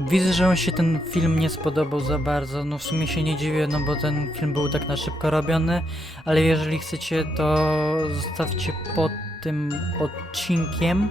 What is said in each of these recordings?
Widzę, że się ten film nie spodobał za bardzo. No w sumie się nie dziwię, no bo ten film był tak na szybko robiony. Ale jeżeli chcecie, to zostawcie pod tym odcinkiem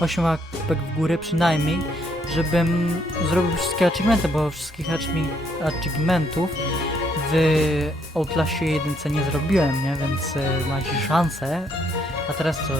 8 łapek w górę przynajmniej, żebym zrobił wszystkie achievementy, bo wszystkich achieve- achievementów w Outlaście 1 nie zrobiłem, nie? Więc e, macie szansę. A teraz co?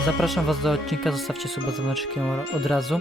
Zapraszam was do odcinka, zostawcie suba z dzwoneczkiem od razu.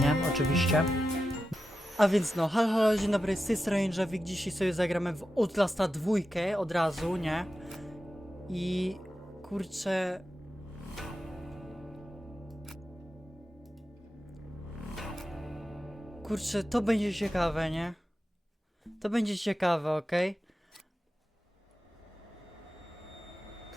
Nie, oczywiście. A więc no, halo, halo, dzień dobry, z tej strony Javik. Dzisiaj sobie zagramy w Outlasta dwójkę od razu, nie? I kurczę... Kurczę, to będzie ciekawe, nie? To będzie ciekawe, okej?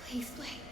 Please, Blake.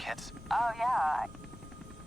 Kids. Oh, yeah. I,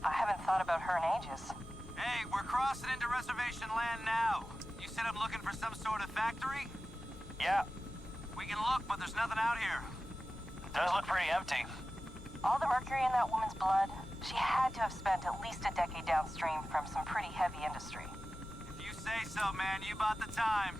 I haven't thought about her in ages. Hey, we're crossing into reservation land now. You said I'm looking for some sort of factory? Yeah, We can look, but there's nothing out here. It does look pretty empty. All the mercury in that woman's blood, she had to have spent at least a decade downstream from some pretty heavy industry. If you say so, man, you bought the time.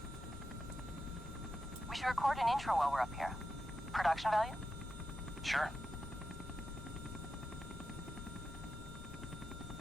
We should record an intro while we're up here. Production value? Sure.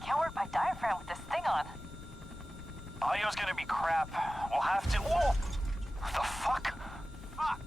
Can't work my diaphragm with this thing on. Audio's gonna be crap. We'll have to. Whoa! The fuck? Fuck.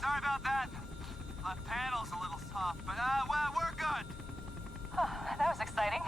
Sorry about that. Left panel's a little soft, but uh, well, we're good. that was exciting.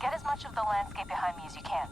Get as much of the landscape behind me as you can.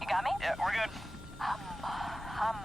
You got me? Yeah, we're good. Hum, hum.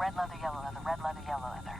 Red leather, yellow leather, red leather, yellow leather.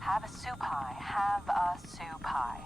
Have a soup pie. Have a soup pie.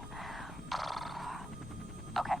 Okay.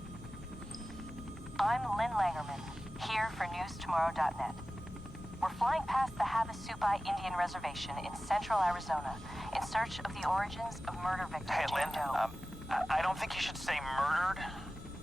I'm Lynn Langerman, here for NewsTomorrow.net. We're flying past the Havasupai Indian Reservation in central Arizona in search of the origins of murder victim Hey, Lynn, Jane Doe. um, I, I don't think you should say murdered.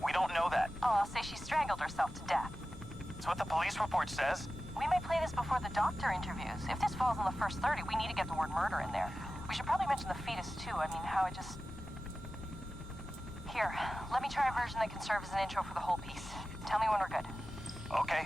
We don't know that. oh, I'll say she strangled herself to death. It's what the police report says. We may play this before the doctor interviews. If this falls in the first 30, we need to get the word murder in there. We should probably mention the fetus, too. I mean, how it just... Here, let me try a version that can serve as an intro for the whole piece. Tell me when we're good. Okay,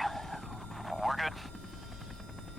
we're good.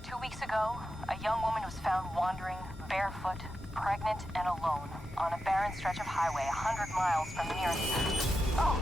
Two weeks ago, a young woman was found wandering, barefoot, pregnant, and alone on a barren stretch of highway a 100 miles from the nearest... Oh,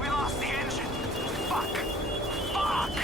We lost the engine. Fuck. Fuck.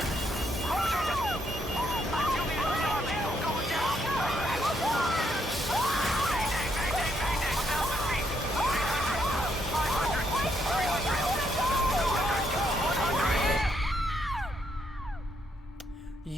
I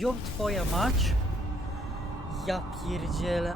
100. Job twoja mać. Ja pierdzielę.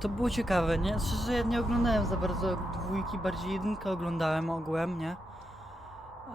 To było ciekawe, nie? Szczerze, ja nie oglądałem za bardzo dwójki, bardziej jedynkę oglądałem ogółem, nie?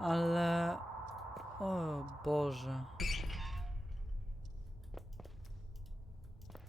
Ale... O Boże.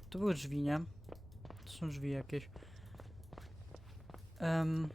To były drzwi, nie? To są drzwi jakieś. Em.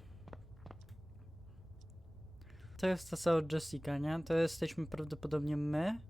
To jest ta cała Jessica, nie? To jesteśmy prawdopodobnie my.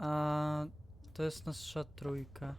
A to jest nasza trójka.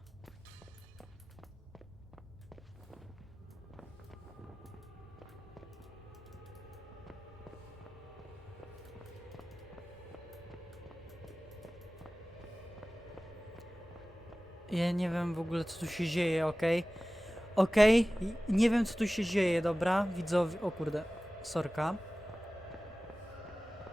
Ja nie wiem w ogóle co tu się dzieje? Okej, i- nie wiem co tu się dzieje, dobra? Widzowie, o kurde, sorka.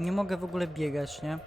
Nie mogę w ogóle biegać, nie?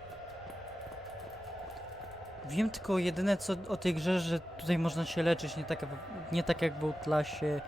Wiem tylko jedyne co o tej grze, że tutaj można się leczyć, nie tak, jak- nie tak jak w Outlasie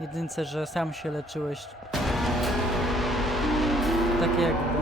jedynce, że sam się leczyłeś. Tak jakby.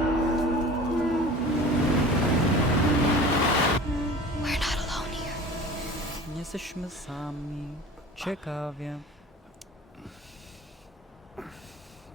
Nie jesteśmy sami. Ciekawie.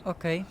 Okej.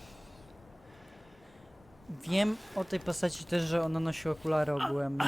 Wiem o tej postaci też, że ona nosi okulary ogółem.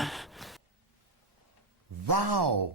Wow.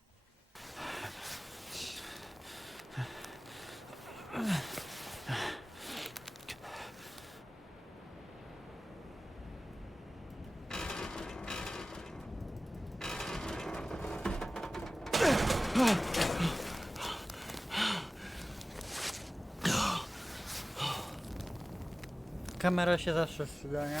Kamera się zawsze przyda, nie?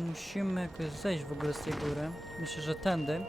Musimy jakoś zejść w ogóle z tej góry. Myślę, że tędy.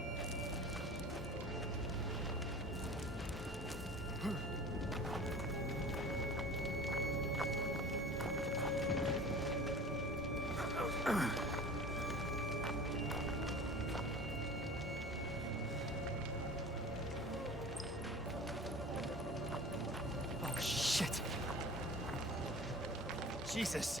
Jesus.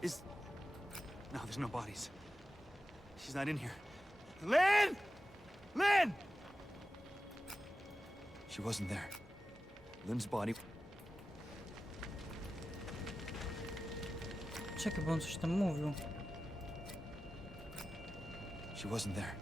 Is. No, there's no bodies. She's not in here. Lynn! Lynn! She wasn't there. Lynn's body. Czekaj, bo on coś tam mówił. She wasn't there.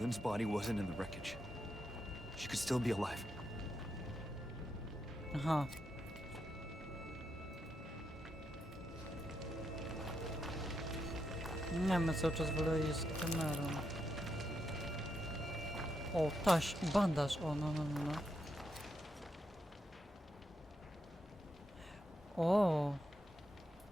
Lynn's body wasn't in the wreckage. She could still be alive. Aha. Nie, my cały czas wolę jest z kamerą. O, taś, bandaż, o, no, no, no, no. O.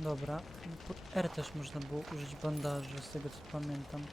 Dobra, pod R też można było użyć bandaży, z tego co pamiętam.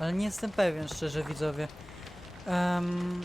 Ale nie jestem pewien, szczerze widzowie. Um,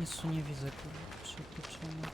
nic nie widzę, kurwa, przepieczone.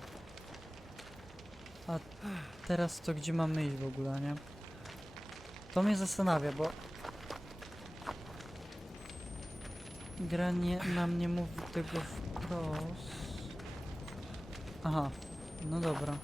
A teraz to gdzie mamy iść w ogóle, nie? To mnie zastanawia, bo... Gra nie, nam nie mówi tego wprost. Aha, no dobra.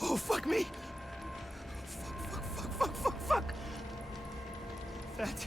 Oh, fuck me! Fuck, fuck, fuck, fuck, fuck, fuck! That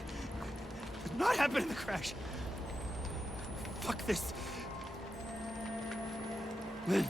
did not happen in the crash. Fuck this. Lynn,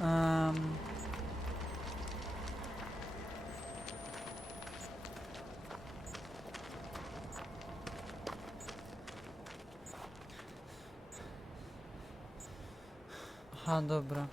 Um, Aha, dobra.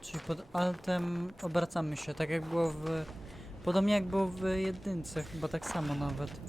Czyli pod altem obracamy się, tak jak było w... Podobnie jak było w jedynce, chyba tak samo nawet.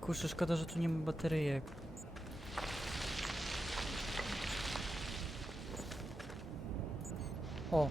Kurczę, szkoda, że tu nie ma bateryjek. O,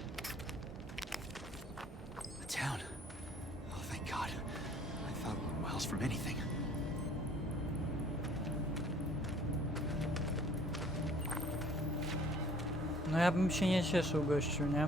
się nie cieszył, gościu, nie?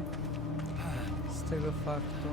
Z tego faktu.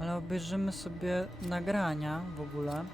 Ale obejrzymy sobie nagrania w ogóle.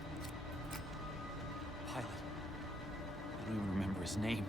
Pilot. I don't even remember his name.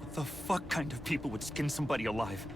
What the fuck kind of people would skin somebody alive?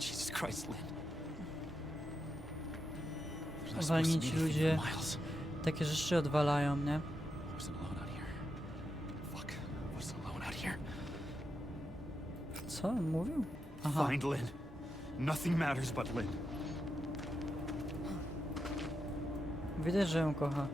Jesus Christ, Lynn. Anything ludzie takie rzeczy odwalają, nie? I wasn't alone Co on mówił? Aha. Find Lynn. nothing matters but Lynn. Widać, że ją kocha.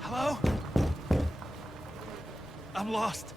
Hello? I'm lost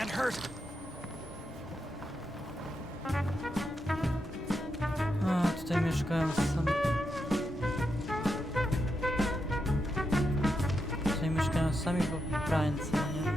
and hurt. A, tutaj mieszkają. Mieszkają sami poprańcy, nie?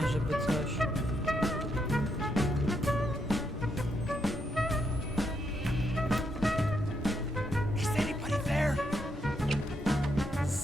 Nie żeby coś.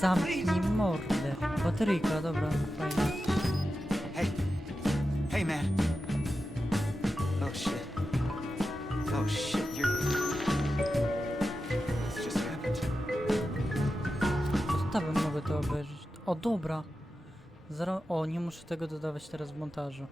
Zamknij mordę. Bateryjka, dobra, fajnie. Hey. Hey, man. Oh, shit. Oh, shit, you're... This just happened. Podstawę mogę to obejrzeć. O, dobra. O, nie muszę tego dodawać teraz w montażu.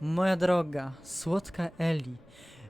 Moja droga, słodka Eli.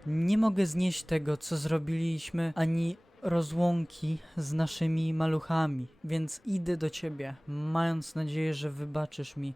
Nie mogę znieść tego, co zrobiliśmy, ani rozłąki z naszymi maluchami, więc idę do ciebie, mając nadzieję, że wybaczysz mi,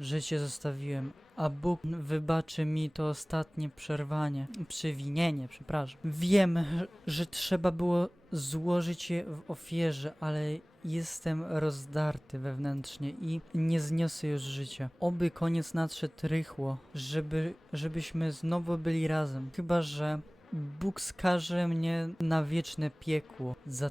że cię zostawiłem, a Bóg wybaczy mi to ostatnie przerwanie, przewinienie, przepraszam. Wiem, że trzeba było złożyć je w ofierze, ale jestem rozdarty wewnętrznie i nie zniosę już życia. Oby koniec nadszedł rychło, żeby, żebyśmy znowu byli razem. Chyba, że Bóg skaże mnie na wieczne piekło za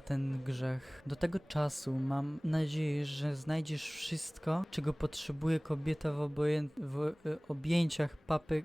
ten grzech. Do tego czasu mam nadzieję, że znajdziesz wszystko, czego potrzebuje kobieta w, w e, objęciach papy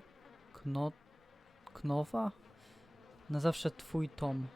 Kno... Knofa? Na zawsze twój Tom.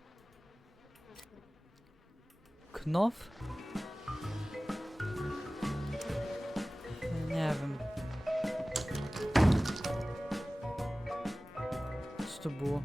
Knof? Nie wiem. Co to było?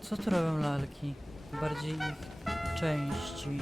Co tu robią lalki? Bardziej ich części.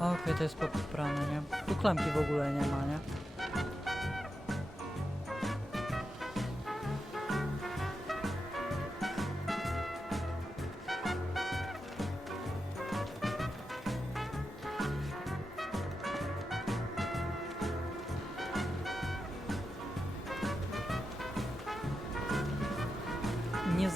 Okej, to jest poprane, nie? Tu klamki w ogóle nie ma, nie?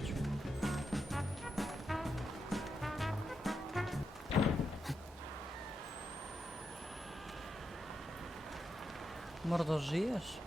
Schować. Mordo, żyjesz?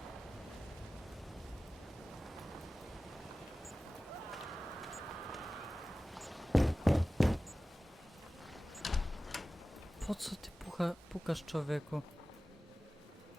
Po co ty pucha, pukasz człowieku?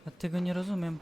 Ja tego nie rozumiem.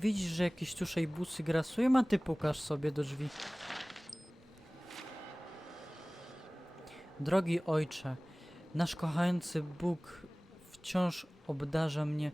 Widzisz, że jakieś tu szejbusy grasują, a ty pukasz sobie do drzwi. Drogi ojcze, nasz kochający Bóg wciąż obdarza mnie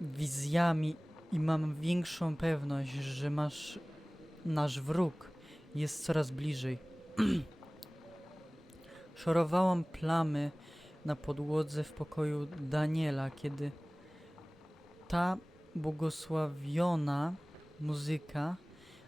wizjami i mam większą pewność, że masz nasz wróg jest coraz bliżej. Szorowałam plamy na podłodze w pokoju Daniela, kiedy ta błogosławiona muzyka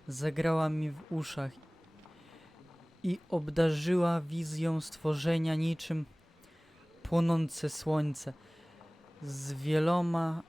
zagrała mi w uszach i obdarzyła wizją stworzenia niczym płonące słońce z wieloma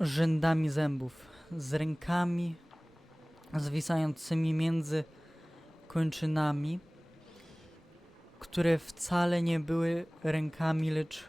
rzędami zębów, z rękami zwisającymi między kończynami, które wcale nie były rękami, lecz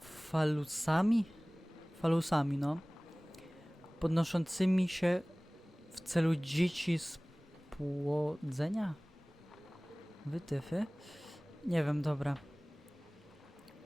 falusami? Falusami, no. Podnoszącymi się w celu dzieci z płodzenia? Wytyfy? Nie wiem, dobra.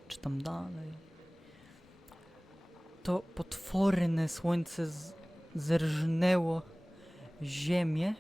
Czytam dalej. To potworne słońce zerżnęło ziemię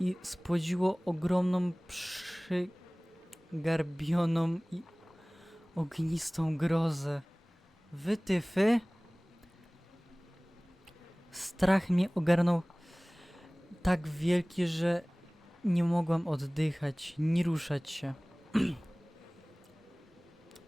i spłodziło ogromną, przygarbioną i ognistą grozę. Wytyfy? Strach mnie ogarnął tak wielki, że nie mogłam oddychać, nie ruszać się.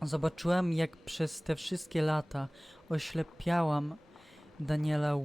Zobaczyłam, jak przez te wszystkie lata oślepiałam Daniela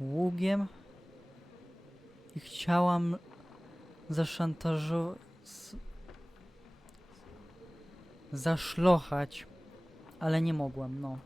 ługiem i chciałam zaszantażować, zaszlochać, ale nie mogłam, no.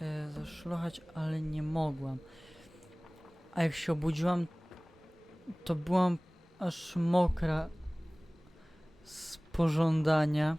E, zaszlochać, ale nie mogłam. A jak się obudziłam, to byłam aż mokra z pożądania.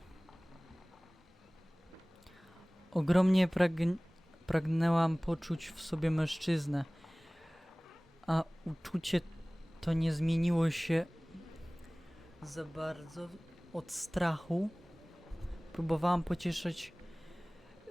Ogromnie pragn pragnęłam poczuć w sobie mężczyznę, a uczucie to nie zmieniło się za bardzo od strachu. Próbowałam pocieszyć,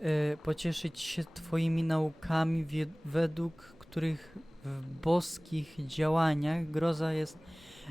y, pocieszyć się Twoimi naukami, według których w boskich działaniach groza jest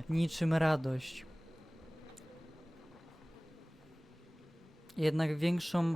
niczym radość. Jednak większą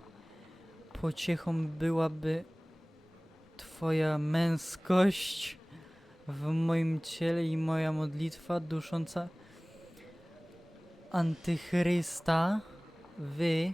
pociechą byłaby Twoja męskość w moim ciele i moja modlitwa dusząca antychrysta w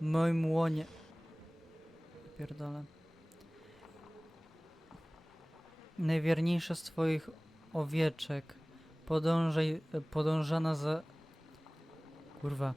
moim łonie. Pierdolę. Najwierniejsza z Twoich owieczek, podążaj, podążana za... Kurwa.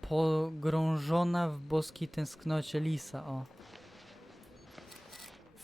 Pogrążona w boskiej tęsknocie lisa, o.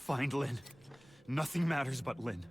Find Lynn. Nothing matters but Lynn.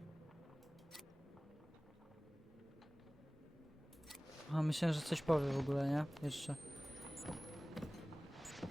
A myślałem, że coś powie w ogóle, nie? Jeszcze.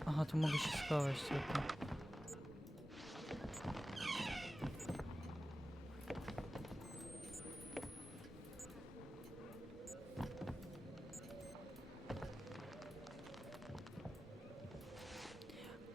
Aha, tu mogę się schować tylko.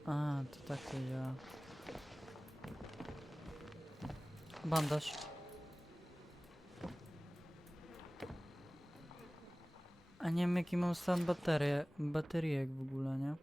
A, to tak to działa. Bandaż. A nie wiem jaki mam stan baterię, bateriek w ogóle, nie?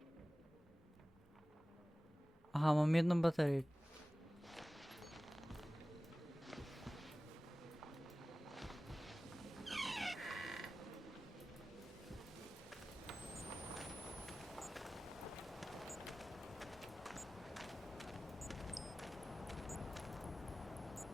Aha, mam jedną baterię.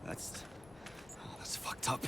That's. Oh, that's fucked up.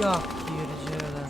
Ja pierdzielę.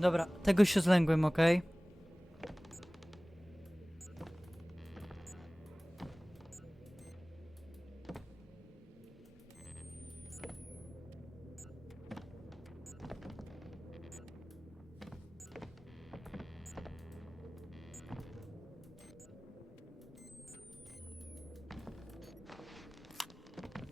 Dobra, tego się zlęgłem, okej?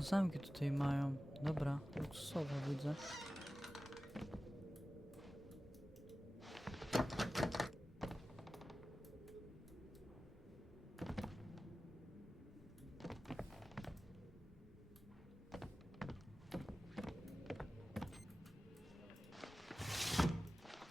Zamki tutaj mają. Dobra, luksusowe widzę.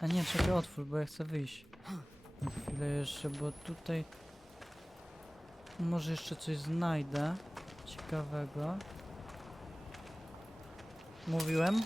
A nie, czekaj, otwórz, bo ja chcę wyjść. Na chwilę jeszcze, bo tutaj... Może jeszcze coś znajdę ciekawego. Mówiłem,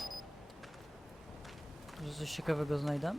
że coś ciekawego znajdę.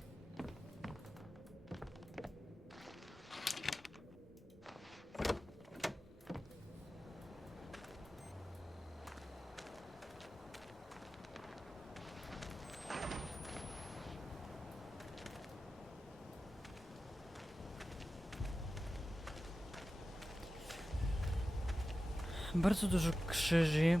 Bardzo dużo krzyży.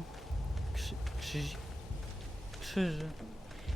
Krzy, krzyż, krzyży.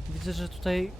Widzę, że tutaj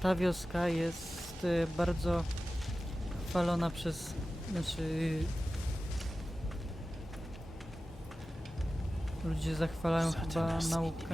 ta wioska jest y, bardzo chwalona przez. Znaczy. Ludzie zachwalają chyba naukę.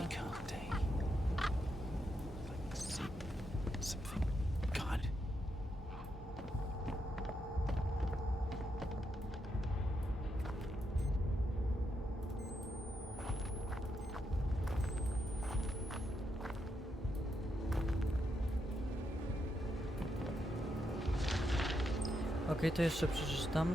To jeszcze przeczytam.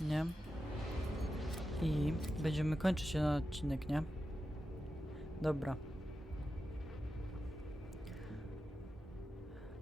Nie. I będziemy kończyć ten odcinek, nie? Dobra.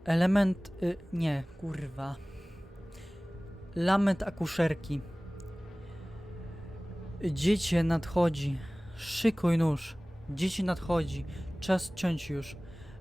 Element. Y, nie, kurwa. Lament akuszerki. Dziecię nadchodzi. Szykuj nóż. Dzieci nadchodzi. Czas ciąć już.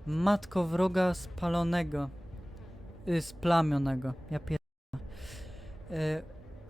Matko wroga spalonego. Y, splamionego. Ja pier... Y,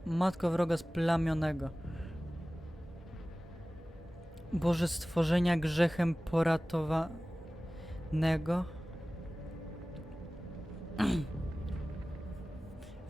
matko wroga splamionego. Boże stworzenia grzechem poratowanego.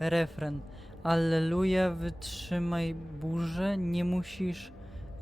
Refren. Alleluja, wytrzymaj burzę, nie musisz,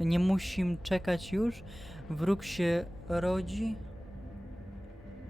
nie musim czekać już. Wróg się rodzi,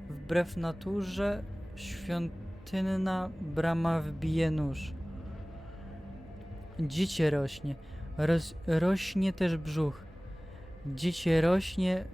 wbrew naturze, świątynna brama wbije nóż. Dziecię rośnie, roz, rośnie też brzuch. Dziecię rośnie,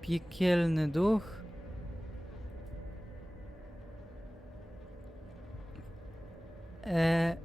piekielny duch. E,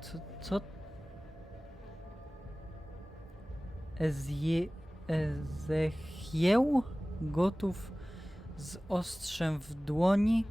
co, co? Ezechieł gotów z ostrzem w dłoni.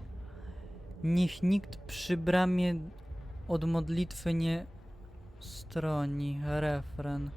Niech nikt przy bramie od modlitwy nie stroni. Refren.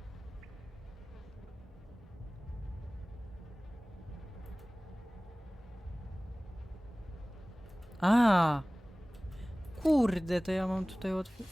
A! Kurde, to ja mam tutaj łatwiej.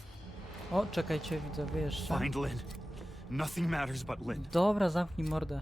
O, czekajcie, widzę, jeszcze. Find Lynn. Nothing matters but Lynn. Dobra, zamknij mordę.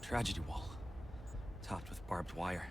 Tragedy wall. Barbed wire.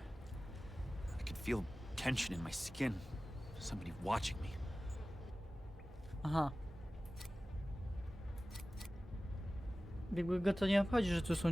I could feel tension in my skin. Somebody watching me. Aha. Go to nie obchodzi, że tu są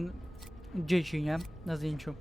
dzieci, nie? Na zdjęciu.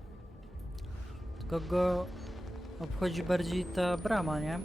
Tylko go obchodzi bardziej ta brama, nie?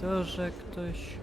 To, że ktoś...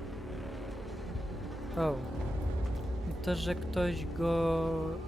O. To, że ktoś go...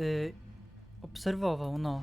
Y, obserwował, no.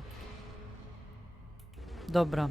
Dobra.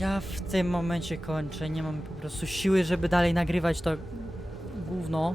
Ja w tym momencie kończę. Nie mam po prostu siły, żeby dalej nagrywać to gówno.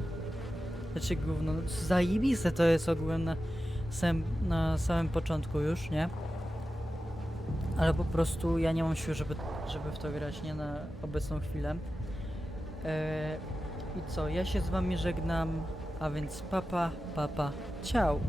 Znaczy gówno. no, Zajebiste to jest ogółem na samym, na samym początku już, nie? Ale po prostu ja nie mam siły, żeby, żeby w to grać, nie? Na obecną chwilę. E, I co? Ja się z wami żegnam. A więc papa, papa, ciao.